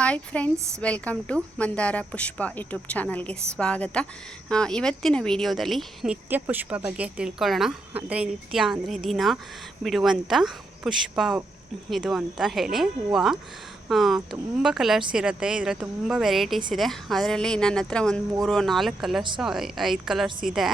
Hi friends welcome to Mandara Pushpa YouTube ಚಾನಲ್ಗೆ ಸ್ವಾಗತ. ಇವತ್ತಿನ ವಿಡಿಯೋದಲ್ಲಿ ನಿತ್ಯ ಪುಷ್ಪ ಬಗ್ಗೆ ತಿಳ್ಕೊಳ್ಳೋಣ. ಅಂದರೆ ನಿತ್ಯ ಅಂದರೆ ದಿನ ಬಿಡುವಂಥ ಪುಷ್ಪ ಇದು ಅಂತ ಹೇಳಿ. ಹೂವು ತುಂಬ ಕಲರ್ಸ್ ಇರುತ್ತೆ. ಇದರಲ್ಲಿ ತುಂಬ ವೆರೈಟೀಸ್ ಇದೆ. ಅದರಲ್ಲಿ ನನ್ನ ಹತ್ರ ಒಂದು ಮೂರು, ನಾಲ್ಕು ಕಲರ್ಸ್ ಐದು ಕಲರ್ಸ್ ಇದೆ.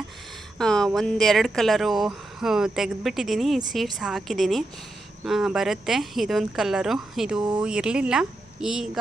ಒಂದೆರಡು ಕಲರು ತೆಗೆದುಬಿಟ್ಟಿದ್ದೀನಿ ಸೀಡ್ಸ್ ಹಾಕಿದ್ದೀನಿ. ಬರುತ್ತೆ. ಇದೊಂದು ಕಲ್ಲರು ಇದು ಇರಲಿಲ್ಲ. ಈಗ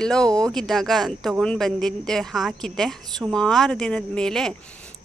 ಎಲ್ಲೋ ಹೋಗಿದ್ದಾಗ ತೊಗೊಂಡು ಬಂದಿದ್ದೆ, ಹಾಕಿದ್ದೆ. ಸುಮಾರು ದಿನದ ಮೇಲೆ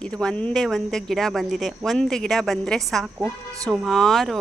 ಇದು ಒಂದೇ ಒಂದು ಗಿಡ ಬಂದಿದೆ. ಒಂದು ಗಿಡ ಬಂದರೆ ಸಾಕು. ಸುಮಾರು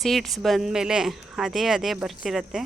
ಸೀಡ್ಸ್ ಬಂದಮೇಲೆ ಅದೇ ಅದೇ ಬರ್ತಿರತ್ತೆ.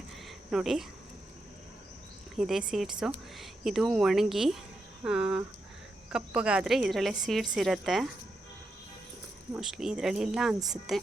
ನೋಡಿ, ಇದೇ ಸೀಡ್ಸು ಇದು ಒಣಗಿ ಕಪ್ಪಗಾದರೆ ಇದರಲ್ಲೇ ಸೀಡ್ಸ್ ಇರುತ್ತೆ. ಮೋಸ್ಟ್ಲಿ ಇದರಲ್ಲಿ ಇಲ್ಲ ಅನಿಸುತ್ತೆ.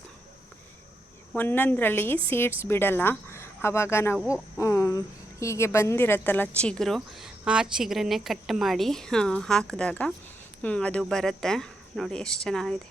ಒಂದೊಂದರಲ್ಲಿ ಸೀಡ್ಸ್ ಬಿಡಲ್ಲ. ಆವಾಗ ನಾವು ಹೀಗೆ ಬಂದಿರತ್ತಲ್ಲ ಚಿಗುರು, ಆ ಚಿಗುರನ್ನೇ ಕಟ್ ಮಾಡಿ ಹಾಕಿದಾಗ ಅದು ಬರುತ್ತೆ. ನೋಡಿ ಎಷ್ಟು ಚೆನ್ನಾಗಿದೆ.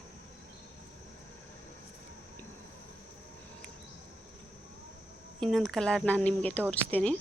ಇನ್ನೊಂದು ಕಲರ್ ನಾನು ನಿಮಗೆ ತೋರಿಸ್ತೀನಿ.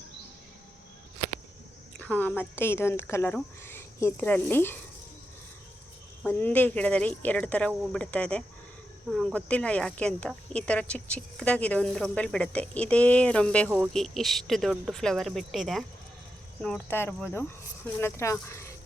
ಹಾಂ, ಮತ್ತು ಇದೊಂದು ಕಲರು ಇದರಲ್ಲಿ ಒಂದೇ ಗಿಡದಲ್ಲಿ ಎರಡು ಥರ ಹೂ ಬಿಡ್ತಾ ಇದೆ. ಗೊತ್ತಿಲ್ಲ ಯಾಕೆ ಅಂತ. ಈ ಥರ ಚಿಕ್ಕ ಚಿಕ್ಕದಾಗಿ ಇದೊಂದು ರೊಂಬೆಲಿ ಬಿಡುತ್ತೆ. ಇದೇ ರೊಂಬೆ ಹೋಗಿ ಇಷ್ಟು ದೊಡ್ಡ ಫ್ಲವರ್ ಬಿಟ್ಟಿದೆ. ನೋಡ್ತಾ ಇರ್ಬೋದು. ನನ್ನ ಹತ್ರ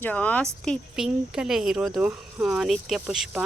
ಜಾಸ್ತಿ ಪಿಂಕಲ್ಲೇ ಇರೋದು ನಿತ್ಯ ಪುಷ್ಪ.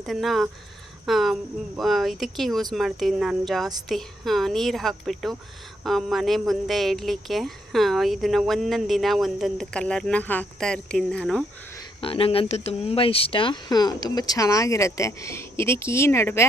ಇದನ್ನು ಇದಕ್ಕೆ ಯೂಸ್ ಮಾಡ್ತೀನಿ ನಾನು ಜಾಸ್ತಿ. ನೀರು ಹಾಕಿಬಿಟ್ಟು ಮನೆ ಮುಂದೆ ಇಡಲಿಕ್ಕೆ ಇದನ್ನು ಒಂದೊಂದು ದಿನ ಒಂದೊಂದು ಕಲರ್ನ ಹಾಕ್ತಾ ಇರ್ತೀನಿ ನಾನು. ನನಗಂತೂ ತುಂಬ ಇಷ್ಟ. ತುಂಬ ಚೆನ್ನಾಗಿರುತ್ತೆ. ಇದಕ್ಕೆ ಈ ನಡುವೆ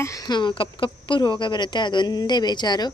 ಕಪ್ಪು ಕಪ್ಪು ರೋಗ ಬರುತ್ತೆ. ಅದೊಂದೇ ಬೇಜಾರು.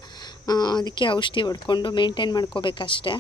ಅದಕ್ಕೆ ಔಷಧಿ ಹೊಡ್ಕೊಂಡು ಮೇಂಟೈನ್ ಮಾಡ್ಕೋಬೇಕಷ್ಟೆ.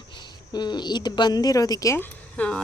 ಇದು ಬಂದಿರೋದಕ್ಕೆ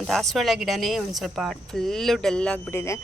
ದಾಸವಾಳ ಗಿಡನೇ ಒಂದು ಸ್ವಲ್ಪ ಫುಲ್ಲು ಡಲ್ ಆಗಿಬಿಟ್ಟಿದೆ.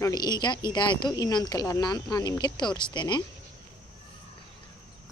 ನೋಡಿ, ಈಗ ಇದಾಯಿತು. ಇನ್ನೊಂದು ಕಲರ್ ನಾನು ನಾನು ನಿಮಗೆ ತೋರಿಸ್ತೇನೆ.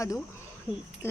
ಅದು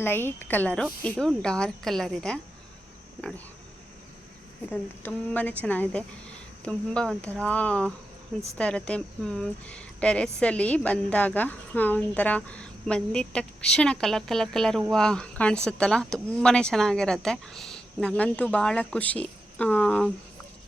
ಲೈಟ್ ಕಲರು, ಇದು ಡಾರ್ಕ್ ಕಲರ್ ಇದೆ. ನೋಡಿ, ಇದೊಂದು ತುಂಬಾ ಚೆನ್ನಾಗಿದೆ. ತುಂಬ ಒಂಥರ ಅನಿಸ್ತಾ ಇರುತ್ತೆ. ಟೆರೆಸಲ್ಲಿ ಬಂದಾಗ ಒಂಥರ ಬಂದಿದ ತಕ್ಷಣ ಕಲರ್ ಕಲರ್ ಕಲರ್ ಹೂವು ಕಾಣಿಸುತ್ತಲ್ಲ ತುಂಬಾ ಚೆನ್ನಾಗಿರುತ್ತೆ. ನನಗಂತೂ ಭಾಳ ಖುಷಿ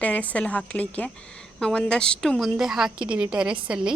ಟೆರೆಸಲ್ಲಿ ಹಾಕಲಿಕ್ಕೆ. ಒಂದಷ್ಟು ಮುಂದೆ ಹಾಕಿದ್ದೀನಿ ಟೆರೆಸ್ಸಲ್ಲಿ.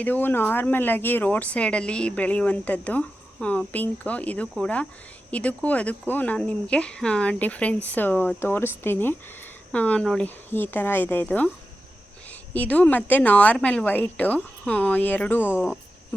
ಇದು ನಾರ್ಮಲಾಗಿ ರೋಡ್ ಸೈಡಲ್ಲಿ ಬೆಳೆಯುವಂಥದ್ದು ಪಿಂಕ್. ಇದು ಕೂಡ ಇದಕ್ಕೂ ಅದಕ್ಕೂ ನಾನು ನಿಮಗೆ ಡಿಫ್ರೆನ್ಸ್ ತೋರಿಸ್ತೀನಿ. ನೋಡಿ, ಈ ಥರ ಇದೆ ಇದು. ಇದು ಮತ್ತು ನಾರ್ಮಲ್ ವೈಟು ಎರಡು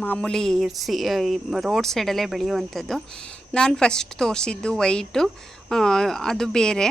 ಮಾಮೂಲಿ ಸಿ ರೋಡ್ ಸೈಡಲ್ಲೇ ಬೆಳೆಯುವಂಥದ್ದು. ನಾನು ಫಸ್ಟ್ ತೋರಿಸಿದ್ದು ವೈಟು ಅದು ಬೇರೆ.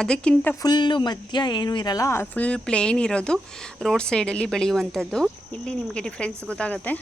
ಅದಕ್ಕಿಂತ ಫುಲ್ಲು ಮಧ್ಯ ಏನೂ ಇರಲ್ಲ ಫುಲ್ ಪ್ಲೇನ್ ಇರೋದು ರೋಡ್ ಸೈಡಲ್ಲಿ ಬೆಳೆಯುವಂಥದ್ದು. ಇಲ್ಲಿ ನಿಮಗೆ ಡಿಫ್ರೆನ್ಸ್ ಗೊತ್ತಾಗುತ್ತೆ.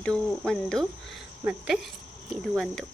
ಇದು ಒಂದು, ಮತ್ತು ಇದು ಒಂದು.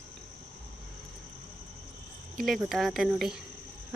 ಇಲ್ಲೇ ಗೊತ್ತಾಗುತ್ತೆ ನೋಡಿ.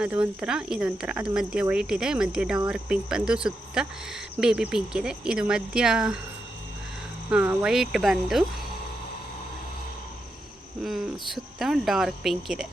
ಅದು ಒಂಥರ ಇದೊಂಥರ ಅದು ಮಧ್ಯ ವೈಟ್ ಇದೆ, ಮಧ್ಯ ಡಾರ್ಕ್ ಪಿಂಕ್ ಬಂದು ಸುತ್ತ ಬೇಬಿ ಪಿಂಕ್ ಇದೆ. ಇದು ಮಧ್ಯ ವೈಟ್ ಬಂದು ಸುತ್ತ ಡಾರ್ಕ್ ಪಿಂಕ್ ಇದೆ.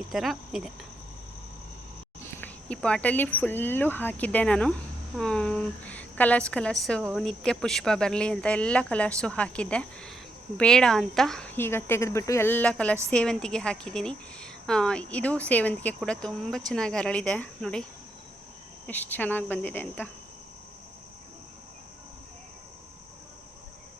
ಈ ಥರ ಇದೆ. ಈ ಪಾಟಲ್ಲಿ ಫುಲ್ಲು ಹಾಕಿದ್ದೆ ನಾನು. ಕಲರ್ಸ್ ಕಲರ್ಸು ನಿತ್ಯ ಪುಷ್ಪ ಬರಲಿ ಅಂತ ಎಲ್ಲ ಕಲರ್ಸು ಹಾಕಿದ್ದೆ. ಬೇಡ ಅಂತ ಈಗ ತೆಗೆದುಬಿಟ್ಟು ಎಲ್ಲ ಕಲರ್ ಸೇವಂತಿಗೆ ಹಾಕಿದ್ದೀನಿ. ಇದು ಸೇವಂತಿಗೆ ಕೂಡ ತುಂಬ ಚೆನ್ನಾಗಿ ಅರಳಿದೆ. ನೋಡಿ, ಎಷ್ಟು ಚೆನ್ನಾಗಿ ಬಂದಿದೆ ಅಂತ.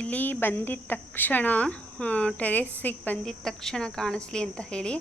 ಇಲ್ಲಿ ಬಂದಿದ್ದ ತಕ್ಷಣ ಟೆರೇಸಿಗೆ ಬಂದಿದ್ದ ತಕ್ಷಣ ಕಾಣಿಸ್ಲಿ ಅಂತ ಹೇಳಿ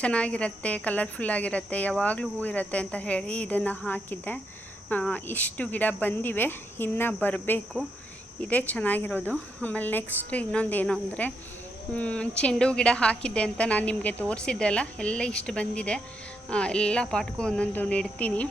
ಚೆನ್ನಾಗಿರುತ್ತೆ ಕಲರ್ಫುಲ್ಲಾಗಿರುತ್ತೆ ಯಾವಾಗಲೂ ಹೂ ಇರುತ್ತೆ ಅಂತ ಹೇಳಿ ಇದನ್ನು ಹಾಕಿದ್ದೆ. ಇಷ್ಟು ಗಿಡ ಬಂದಿವೆ, ಇನ್ನು ಬರಬೇಕು. ಇದೇ, ಚೆನ್ನಾಗಿರೋದು. ಆಮೇಲೆ ನೆಕ್ಸ್ಟ್ ಇನ್ನೊಂದೇನು ಅಂದರೆ ಚೆಂಡು ಗಿಡ ಹಾಕಿದ್ದೆ ಅಂತ ನಾನು ನಿಮಗೆ ತೋರಿಸಿದ್ದೆ ಅಲ್ಲ, ಎಲ್ಲ ಇಷ್ಟು ಬಂದಿದೆ. ಎಲ್ಲ ಪಾಟ್ಗೂ ಒಂದೊಂದು ನೆಡ್ತೀನಿ.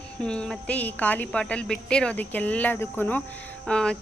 ಮತ್ತು ಈ ಖಾಲಿ ಪಾಟಲ್ಲಿ ಬಿಟ್ಟಿರೋದಕ್ಕೆಲ್ಲದಕ್ಕೂ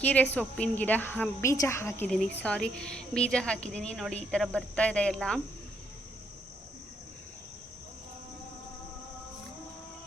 ಕೀರೆ ಸೊಪ್ಪಿನ ಗಿಡ ಬೀಜ ಹಾಕಿದ್ದೀನಿ. ಸಾರಿ ಬೀಜ ಹಾಕಿದ್ದೀನಿ. ನೋಡಿ, ಈ ಥರ ಬರ್ತಾ ಇದೆ ಎಲ್ಲ.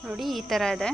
ನೋಡಿ, ಈ ಥರ ಇದೆ.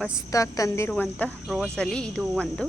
ಹೊಸ್ದಾಗಿ ತಂದಿರುವಂಥ ರೋಸಲ್ಲಿ ಇದು ಒಂದು.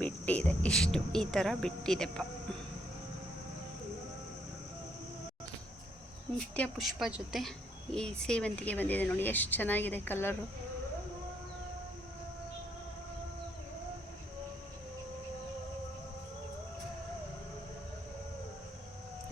ಬಿಟ್ಟಿದೆ. ಇಷ್ಟು. ಈ ಥರ ಬಿಟ್ಟಿದೆಪ್ಪ ನಿತ್ಯ ಪುಷ್ಪ ಜೊತೆ ಈ ಸೇವಂತಿಗೆ ಬಂದಿದೆ ನೋಡಿ. ಎಷ್ಟು ಚೆನ್ನಾಗಿದೆ ಕಲರು.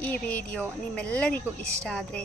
ಈ ವಿಡಿಯೋ ನಿಮ್ಮೆಲ್ಲರಿಗೂ ಇಷ್ಟ ಆದರೆ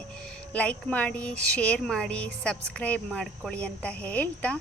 ಲೈಕ್ ಮಾಡಿ, ಶೇರ್ ಮಾಡಿ, ಸಬ್ಸ್ಕ್ರೈಬ್ ಮಾಡ್ಕೊಳ್ಳಿ ಅಂತ ಹೇಳ್ತಾ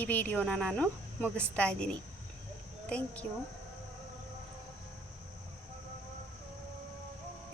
ಈ ವಿಡಿಯೋನ ನಾನು ಮುಗಿಸ್ತಾ ಇದ್ದೀನಿ. Thank you.